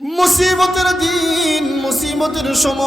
মুসিবতের দিন, মুসিবতের সময়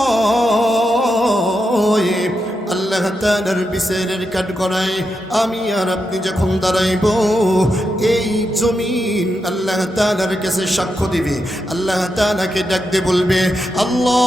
আল্লাহ তালার বিচারের কাঠ করায় আমি আর আপনি যখন দাঁড়াইব, এই জমিন আল্লাহ তালার কাছে সাক্ষ্য দিবে। আল্লাহ তালাকে ডাকতে বলবে, আল্লাহ,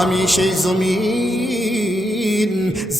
আমি সেই জমিন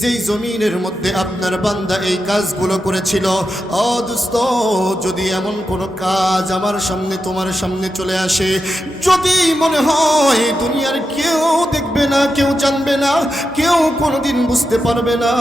যেই জমিনের মধ্যে আপনার বান্দা এই কাজগুলো করেছিল অদুস্ত যদি এমন কোনো কাজ আমার সামনে তোমার সামনে চলে আসে, যদি মনে হয় দুনিয়ার কেউ দেখবে না, কেউ জানবে না, কেউ কোনোদিন বুঝতে পারবে না,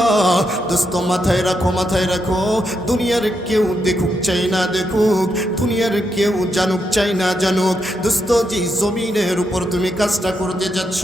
দোস্ত, মাথায় রাখো মাথায় রাখো, দুনিয়ার কেউ দেখুক, চাই না দেখুক, দুনিয়ার কেউ জানুক, চাই না জানুক, দোস্ত যে জমিনের উপর তুমি কাজটা করতে যাচ্ছ,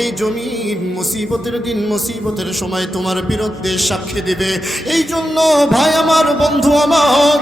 এই জমিন মুসিবতের দিন, মুসিবতের সময় তোমার বিরুদ্ধে সাক্ষী দিবে। এই জন্য ভাই, আমার বন্ধু, আমার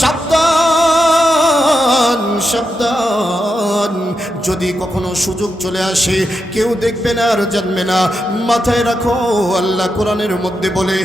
সাবধান সাবধান। যদি কখনো সুযোগ চলে আসে, কেউ দেখবে না আর জানবে না। মাথায় রাখো, আল্লাহ কোরআনের মধ্যে বলে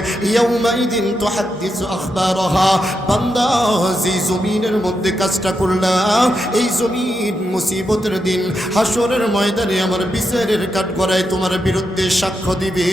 যে জমিনের মধ্যে কাজটা করলাম এই জমিন মুসিবতের দিন হাসরের ময়দানে আমার বিচারের কাঠ গড়ায় তোমার বিরুদ্ধে সাক্ষ্য দিবে।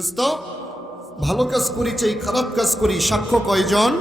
দোস্ত ভালো কাজ করি চাই, খারাপ কাজ করি, সাক্ষ্য কয়জন?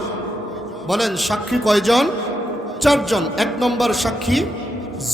বলেন, সাক্ষী কয়জন? চারজন। এক নম্বর সাক্ষী,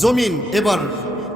জমিন। এবার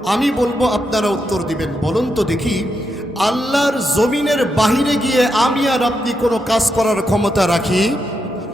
আমি বলব, আপনারা উত্তর দিবেন। বলুন তো দেখি, আল্লাহর জমিনের বাহিরে গিয়ে আমি আর আপনি কোনো কাজ করার ক্ষমতা রাখি?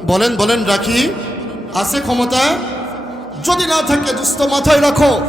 বলেন বলেন, রাখি। আছে ক্ষমতা? যদি না থাকে, দুস্থ মাথায় রাখো।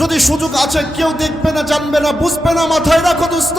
যদি সুযোগ আছে, কেউ দেখবে না, জানবে না, বুঝবে না, মাথায় রাখো দোস্ত।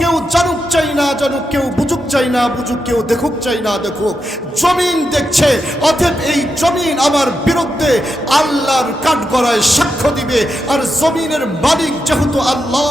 কেউ জানুক চাই না, জানুক কেউ বুঝুক চাই না, বুঝুক কেউ দেখুক চাই না, দেখুক। জমিন দেখছে, অতএব এই জমিন আমার বিরুদ্ধে আল্লাহর কাঠগড়ায় সাক্ষ্য দিবে। আর জমিনের মালিক যেহেতু আল্লাহ,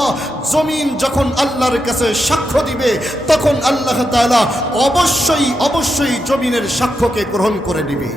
জমিন যখন আল্লাহর কাছে সাক্ষ্য দিবে, তখন আল্লাহ তাআলা অবশ্যই অবশ্যই জমিনের সাক্ষ্যকে গ্রহণ করে নিবে।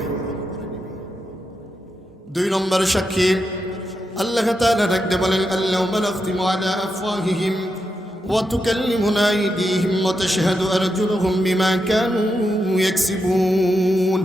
দুই নম্বর সাক্ষী আল্লাহ তাআলা ডাকতে বলেন আল্লাহুম্মা নাখতিমু আলা আফওয়াহিহিম ওয়া তুকাল্লিমুনা আইদিহিম ওয়া তাশহাদু আরজুলুহুম বিমা কানু ইয়াকসিবুন।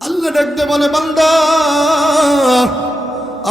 আল্লাহ ডাকতে বলে, বান্দা,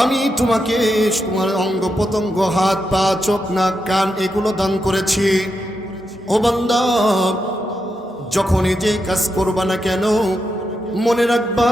আমি তোমাকে তোমার অঙ্গ প্রত্যঙ্গ, হাত, পা, চোখ, নাক, কান এগুলো দান করেছি। ও বান্দা, যখনই যে কাজ করবা না কেন, মনে রাখবা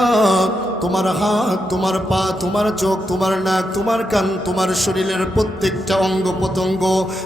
তোমার হাত, তোমার পা, তোমার চোখ, তোমার নাক, তোমার কান, তোমার শরীরের প্রত্যেকটা অঙ্গ প্রত্যঙ্গ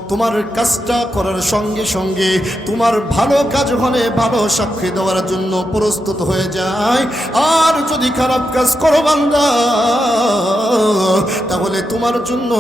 তোমার কাজটা করার সঙ্গে সঙ্গে তোমার ভালো কাজ হলে ভালো সাক্ষী দেওয়ার জন্য প্রস্তুত হয়ে যায়। আর যদি খারাপ কাজ করো বান্দা, তাহলে তোমার জন্য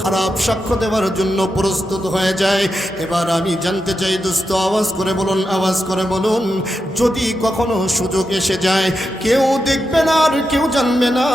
খারাপ সাক্ষ্য দেওয়ার জন্য প্রস্তুত হয়ে যায়। এবার আমি জানতে চাই দোস্ত, আওয়াজ করে বলুন, আওয়াজ করে বলুন। যদি কখনো সুযোগ এসে যায়, কেউ দেখবে না আর কেউ জানবে না।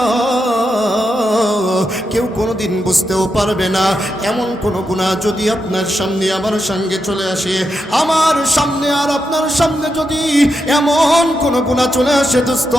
কেউ কোনো দিন বুঝতেও পারবে না। এমন কোনো গুণা যদি আপনার সামনে, আমার সঙ্গে চলে আসে, আমার সামনে আর আপনার সামনে যদি এমন কোনো গুণা চলে আসে, দোস্ত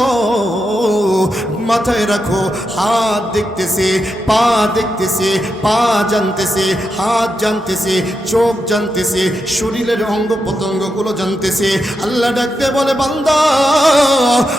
মাথায় রাখো, হাত দেখতেছে, পা দেখতেছে, পা জানতেছে, হাত জানতেছে, চোখ জানতেছে, শরীরের অঙ্গ প্রত্যঙ্গগুলো জানতেছে। আল্লাহ ডাকতে বলে, বান্দা,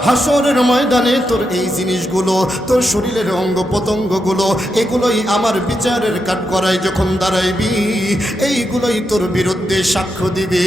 হাসরের ময়দানে তোর এই জিনিসগুলো, তোর শরীরের অঙ্গ প্রত্যঙ্গগুলো এগুলোই আমার বিচারের কাঠ করায় যখন দাঁড়াইবি, এইগুলোই তোর বিরুদ্ধে সাক্ষ্য দিবে।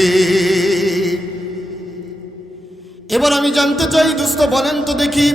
এবার আমি জানতে চাই দোস্ত বলেন তো দেখি।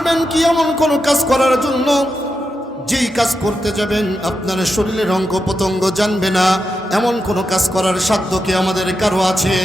পারবেন কি এমন কোনো কাজ করার জন্য? যেই কাজ করতে যাবেন, আপনার শরীরের অঙ্গ প্রত্যঙ্গ জানবে না। এমন কোনো কাজ করার সাধ্য কি আমাদের কারও আছে?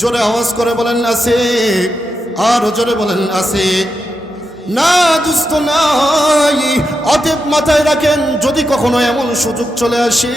জোরে আওয়াজ করে বলেন, আছে। আর জোরে বলেন, আছে। না, দুস্থ নাই। অতএব মাথায় রাখেন, যদি কখনো এমন সুযোগ চলে আসে,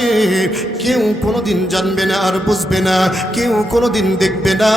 কেউ কোনোদিন জানবে না আর বুঝবে না, কেউ কোনোদিন দেখবে না।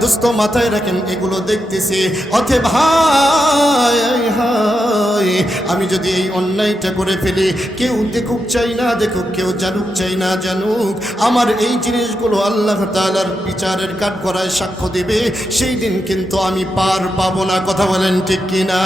দুস্থ মাথায় রাখেন, এগুলো দেখতেছে। অতএব হাই হায়, আমি যদি এই অন্যায়টা করে ফেলি, কেউ দেখুক চাই না, দেখুক কেউ জানুক চাই না, জানুক। আমার এই জিনিসগুলো আল্লাহ তাআলার বিচারের কাঠ করায় সাক্ষ্য দেবে। সেই দিন কিন্তু আমি পার পাবো না, কথা বলেন ঠিক কিনা?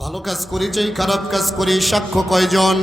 ভালো কাজ করি চাই খারাপ কাজ করি, সাক্ষ্য কয়জন?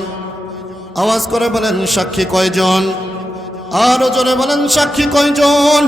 আওয়াজ করে বলেন, সাক্ষী কয়জন? আরও জোরে বলেন, সাক্ষী কয়জন?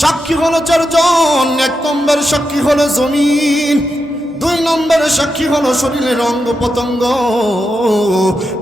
সাক্ষী হলো চারজন, এক নম্বর সাক্ষী হলো জমিন, দুই নম্বর সাক্ষী হলো শরীরের অঙ্গ পতঙ্গ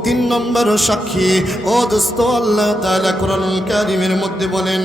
তিন নম্বর সাক্ষী, ও দোস্ত, আল্লাহ তাআলা কোরআনুল কারিমের মধ্যে বলেন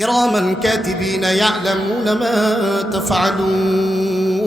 كراما كاتبين يعلمون ما تفعلون.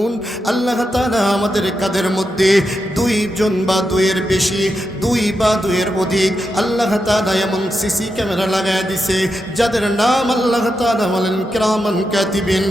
আল্লাহ তাআলা আমাদের কাদের মধ্যে দুইজন বা দুইয়ের বেশি, দুই বা দুইয়ের অধিক, আল্লাহ তাআলা এমন সিসি ক্যামেরা লাগায় দিছে, যাদের নাম আল্লাহ তাআলা বলেন কিরামান কাতিবিন।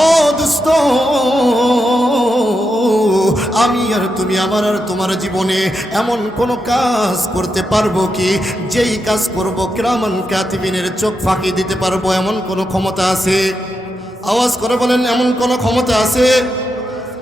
ও আমি আর তুমি, আমার আর তোমার জীবনে এমন কোন কাজ করতে পারব কি? যেই কাজ করব কিরামান কাতিবিনের চোখ ফাঁকি দিতে পারব, এমন কোনো ক্ষমতা আছে? আওয়াজ করে বলেন, এমন কোনো ক্ষমতা আছে?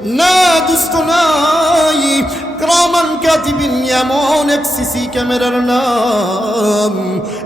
না দুষ্ট নাই। ক্রামান কাতিবিন এমন এক সিসি ক্যামেরার নাম।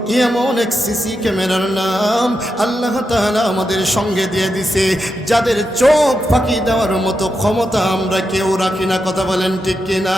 এমন এক সিসি ক্যামেরার নাম? আল্লাহ তাআলা আমাদের সঙ্গে দিয়ে দিছে। যাদের চোখ ফাঁকি দেওয়ার মতো ক্ষমতা আমরা কেউ রাখি না, কথা বলেন ঠিক কিনা?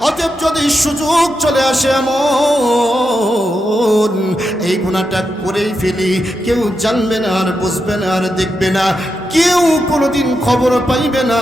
অতএব যদি সুযোগ চলে আসে এমন, এই গুণাটা করেই ফেলি। কেউ জানবে না আর বুঝবে না আর দেখবে না। কেউ কোনোদিন খবর পাইবে না।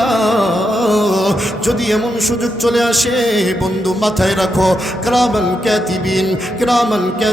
যদি এমন সুযোগ চলে আসে, বন্ধু মাথায় রাখো। ক্রামান ক্যাতিবিন ক্রামান তাফআলুন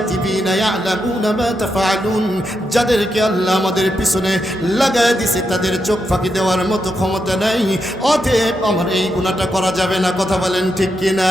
যাদেরকে আল্লাহ আমাদের পিছনে লাগায় দিছে, তাদের চোখ ফাঁকি দেওয়ার মতো ক্ষমতা নাই। অতএব আমার এই গুণাটা করা যাবে না, কথা বলেন ঠিক কিনা?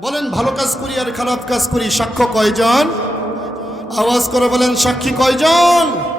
বলেন, ভালো কাজ করি আর খারাপ কাজ করি, সাক্ষ্য কয়জন? আওয়াজ করে বলেন, সাক্ষী কয়জন?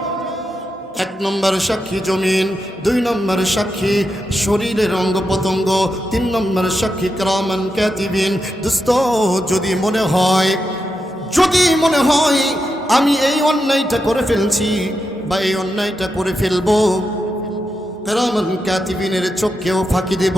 এক নম্বর সাক্ষী জমিন, দুই নম্বর সাক্ষী শরীরের অঙ্গ পতঙ্গ তিন নম্বর সাক্ষী ক্রামান ক্যাতিবিন দুস্ত যদি মনে হয়, যদি মনে হয়, আমি এই অন্যায়টা করে ফেলছি বা এই অন্যায়টা করে ফেলব, কেরামান ক্যাতিবিনের চোখকেও ফাঁকি দেব,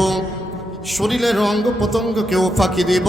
শরীরের অঙ্গ পতঙ্গকেও ফাঁকি দেব।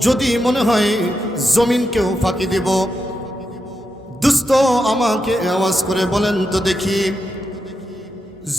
যদি মনে হয়, জমিনকেও ফাঁকি দেব। দুস্থ আমাকে আওয়াজ করে বলেন তো দেখি।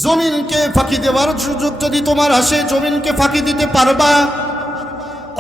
জমিনকে ফাঁকি দেওয়ার সুযোগ যদি তোমার আসে, জমিনকে ফাঁকি দিতে পারবা?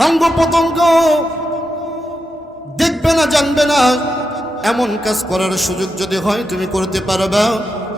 অঙ্গ পতঙ্গ দেখবে না, জানবে না। এমন কাজ করার সুযোগ যদি হয়, তুমি করতে পারবা।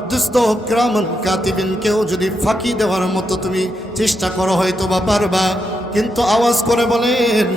দুস্থ ক্রামন কাতিবিনকেও যদি ফাঁকি দেওয়ার মতো তুমি চেষ্টা করো হয়তো বা পারবা। কিন্তু আওয়াজ করে বলেন,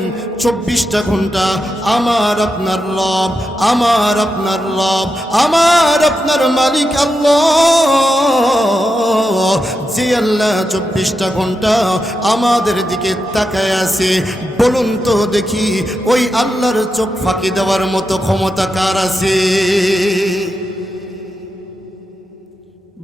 চব্বিশটা ঘণ্টা আমার আপনার রব, আমার আপনার রব, আমার আপনার মালিক আল্লাহ। যে আল্লাহ চব্বিশটা ঘণ্টা আমাদের দিকে তাকায় আছে, বলুন তো দেখি, ওই আল্লাহর চোখ ফাঁকি দেওয়ার মতো ক্ষমতা কার আছে?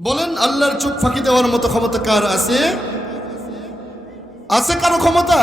বলেন, আল্লাহর চোখ ফাঁকি দেওয়ার মতো ক্ষমতা কার আছে? আছে কারও ক্ষমতা?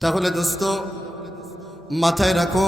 তাহলে দোস্ত, মাথায় রাখো,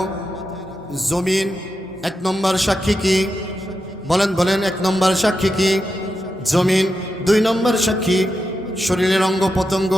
জমিন এক নম্বর সাক্ষী কি? বলেন বলেন, এক নম্বর সাক্ষী কি? জমিন দুই নম্বর সাক্ষী। শরীরের অঙ্গ পতঙ্গ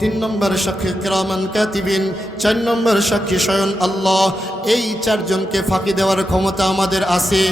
তিন নম্বর সাক্ষী কেরামান কাতিবিন, চার নম্বর সাক্ষী স্বয়ং আল্লাহ। এই চারজনকে ফাঁকি দেওয়ার ক্ষমতা আমাদের আছে।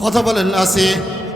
কথা বলেন, আছে।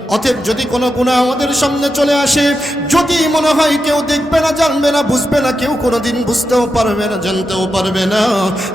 অতএব যদি কোনো গুণা আমাদের সামনে চলে আসে, যদি মনে হয় কেউ দেখবে না, জানবে না, বুঝবে না, কেউ কোনোদিন বুঝতেও পারবে না, জানতেও পারবে না।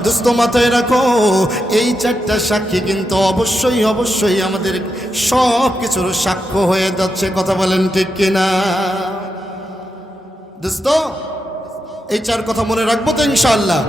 দোস্ত, মাথায় রাখো, এই চারটা সাক্ষী কিন্তু অবশ্যই অবশ্যই আমাদের সব কিছুর সাক্ষ্য হয়ে যাচ্ছে। কথা বলেন ঠিক কিনা? দোস্ত এই চার কথা মনে রাখবো তো ইনশাআল্লাহ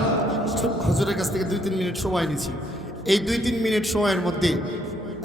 হজরের কাছ থেকে দুই তিন মিনিট সময় নিচ্ছি এই দুই তিন মিনিট সময়ের মধ্যে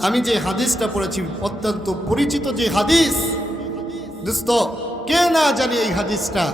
আমি যে হাদিসটা পড়েছি অত্যন্ত পরিচিত যে হাদিস দোস্ত কে না জানি এই হাদিসটা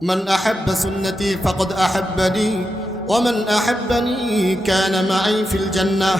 من أحب سنتي فقد أحبني ومن أحبني كان معي في الجنة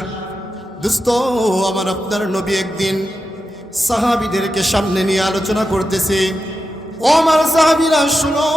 দোস্ত আমার আপনার নবী একদিন সাহাবিদেরকে সামনে নিয়ে আলোচনা করতেছে ও আমার সাহাবিরা, শুনো।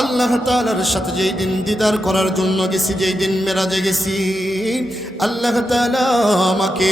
আল্লাহ তালার সাথে যেই দিন দিদার করার জন্য গেছি, যেই দিন মেরাজে গেছি। আল্লাহ আমাকে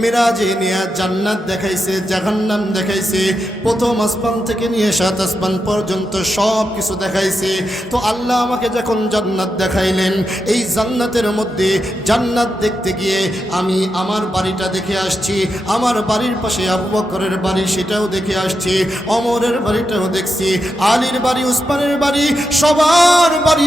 মিরাজে নিয়ে জান্নাত দেখাইছে, জাহান্নাম দেখাইছে, প্রথম আসমান থেকে নিয়ে সাত আসমান পর্যন্ত সব কিছু দেখাইছে। তো আল্লাহ আমাকে যখন জান্নাত দেখাইলেন, এই জান্নাতের মধ্যে জান্নাত দেখতে গিয়ে আমি আমার বাড়িটা দেখে আসছি, আমার বাড়ির পাশে আবু বকরের বাড়ি সেটাও দেখে আসছি, অমরের বাড়িটাও দেখছি, আলীর বাড়ি, উসমানের বাড়ি, সবার বাড়ি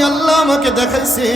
আল্লাহ আমাকে দেখাইছে।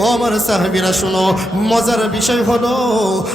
ও আমার সাহেবিরা, শোনো মজার বিষয় হলো,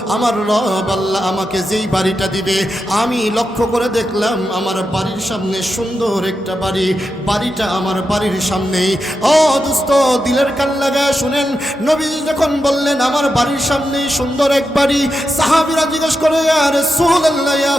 আমার রব আল্লাহ আমাকে যেই বাড়িটা দিবে, আমি লক্ষ্য করে দেখলাম আমার বাড়ির সামনে সুন্দর একটা বাড়ি, বাড়িটা আমার বাড়ির সামনেই। ও দুস্ত, দিলের কান শুনেন নবী যখন বললেন, আমার বাড়ির সামনেই সুন্দর এক বাড়ি সাহাবিরা জিজ্ঞেস করে, আর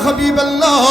হাবিবাল্লাহ,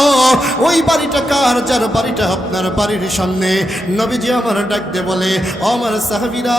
ওই বাড়িটা কার? যার বাড়িটা আপনার বাড়ির সামনে? নবীজি আমার ডাক দিয়ে বলে, "ও আমার সাহাবিরা,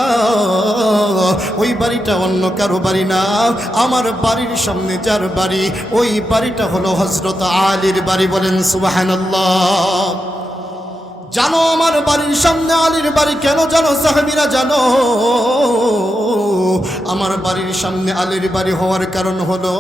ওই বাড়িটা অন্য কারও বাড়ি না, আমার বাড়ির সামনে যার বাড়ি, ওই বাড়িটা হলো হজরত আলীর বাড়ি বলেন সুবাহানাল্লাহ। জানো আমার বাড়ির সামনে আলীর বাড়ি কেন জানো, সাহেবিরা জানো? আমার বাড়ির সামনে আলীর বাড়ি হওয়ার কারণ হলো,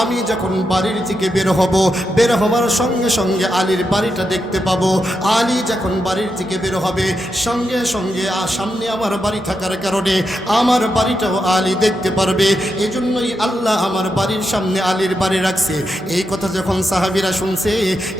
আমি যখন বাড়ির থেকে বের হব, বের হওয়ার সঙ্গে সঙ্গে আলীর বাড়িটা দেখতে পাবো। আলী যখন বাড়ির থেকে বের হবে, সঙ্গে সঙ্গে সামনে আমার বাড়ি থাকার কারণে আমার বাড়িটাও আলী দেখতে পারবে। এজন্যই আল্লাহ আমার বাড়ির সামনে আলীর বাড়ি রাখছে। এই কথা যখন সাহাবিরা শুনছে,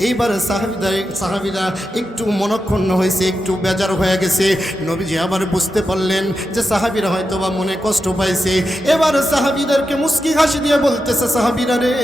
এইবার সাহাবিদা সাহাবিরা একটু মনক্ষুণ্ণ হয়েছে, একটু বেজার হয়ে গেছে। নবীজি আবার বুঝতে পারলেন যে সাহাবিরা হয়তো বা মনে কষ্ট পাইছে এবার সাহাবিদেরকে মুস্কি হাসি দিয়ে বলতেছে, সাহাবিরা রে,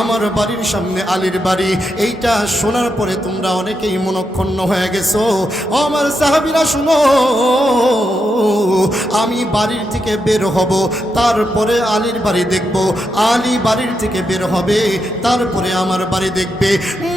আমার বাড়ির সামনে আলীর বাড়ি, এইটা শোনার পরে তোমরা অনেকেই মনক্ষুণ্ণ হয়ে গেছো। আমার সাহাবিরা, শুনো, আমি বাড়ির থেকে বের হব, তারপরে আলীর বাড়ি দেখব। আলী বাড়ির থেকে বের হবে, তারপরে আমার বাড়ি দেখবে।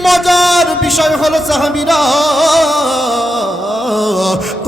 মজার বিষয় হলো সাহাবিরা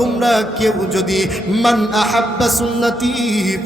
তোমরা কেউ যদি মান আহাব্বা সুন্নতি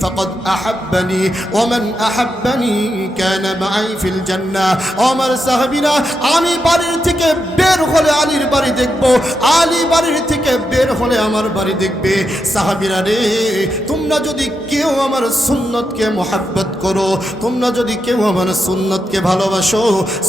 ফাকাদ আহাব্বানি, ওমান আহাব্বানি কানা মাই ফিল জান্নাহ। আমার সাহাবিরা, আমি বাড়ির থেকে বের হলে আলীর বাড়ি দেখব, আলী বাড়ির থেকে বের হলে আমার বাড়ি দেখবে। সাহাবিরা রে, তোমরা যদি কেউ আমার সুন্নতকে মোহাব্বত করো, তোমরা যদি কেউ আমার সুন্নতকে ভালোবাসো,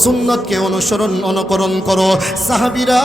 সুন্নতকে অনুসরণ, অনুকরণ করো। সাহাবিরা,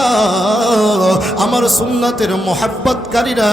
আমার সুন্নতের মোহাব্বতকারীরা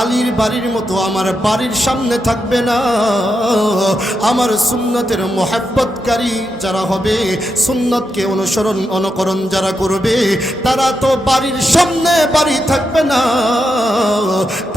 আলীর বাড়ির মতো আমার বাড়ির সামনে থাকবে না। আমার সুন্নতের মোহাব্বতকারী যারা হবে, সুন্নতকে অনুসরণ, অনুকরণ যারা করবে, তারা তো বাড়ির সামনে বাড়ি থাকবে না।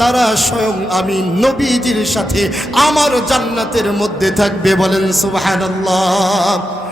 তারা স্বয়ং আমি নবীজির সাথে আমার জান্নাতের মধ্যে থাকবে বলেন আরে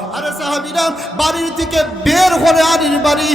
সাহাবিরা বাড়ির থেকে বের হলে আলীর বাড়ি,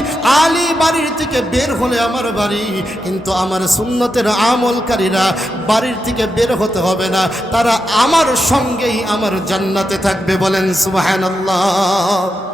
আলী বাড়ির থেকে বের হলে আমার বাড়ি। কিন্তু আমার সুন্নতের আমলকারীরা বাড়ির থেকে বের হতে হবে না। তারা আমার সঙ্গেই আমার জান্নাতে থাকবে বলেন সুবহানাল্লাহ।